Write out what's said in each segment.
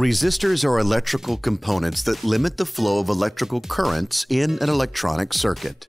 Resistors are electrical components that limit the flow of electrical currents in an electronic circuit.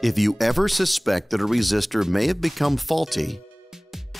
If you ever suspect that a resistor may have become faulty,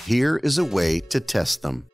here is a way to test them.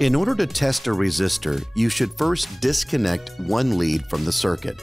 In order to test a resistor, you should first disconnect one lead from the circuit.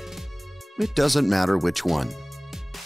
It doesn't matter which one.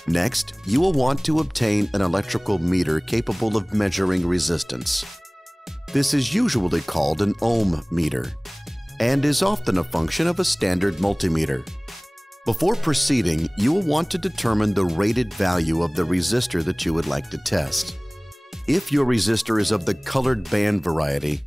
Next, you will want to obtain an electrical meter capable of measuring resistance. This is usually called an ohm meter and is often a function of a standard multimeter. Before proceeding, you will want to determine the rated value of the resistor that you would like to test. If your resistor is of the colored band variety,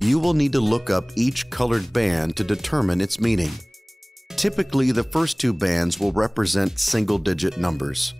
you will need to look up each colored band to determine its meaning. Typically, the first two bands will represent single-digit numbers.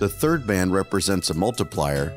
The third band represents a multiplier,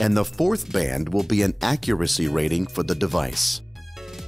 and the fourth band will be an accuracy rating for the device.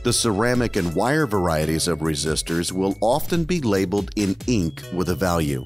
The ceramic and wire varieties of resistors will often be labeled in ink with a value.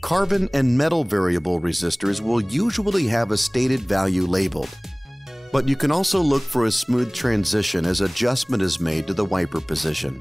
Carbon and metal variable resistors will usually have a stated value labeled, but you can also look for a smooth transition as adjustment is made to the wiper position.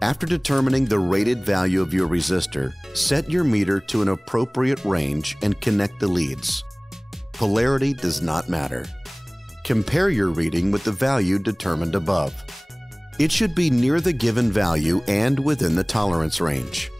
After determining the rated value of your resistor, set your meter to an appropriate range and connect the leads. Polarity does not matter. Compare your reading with the value determined above. It should be near the given value and within the tolerance range.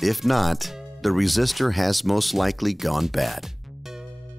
If not, the resistor has most likely gone bad.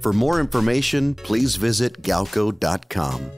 For more information, please visit galco.com.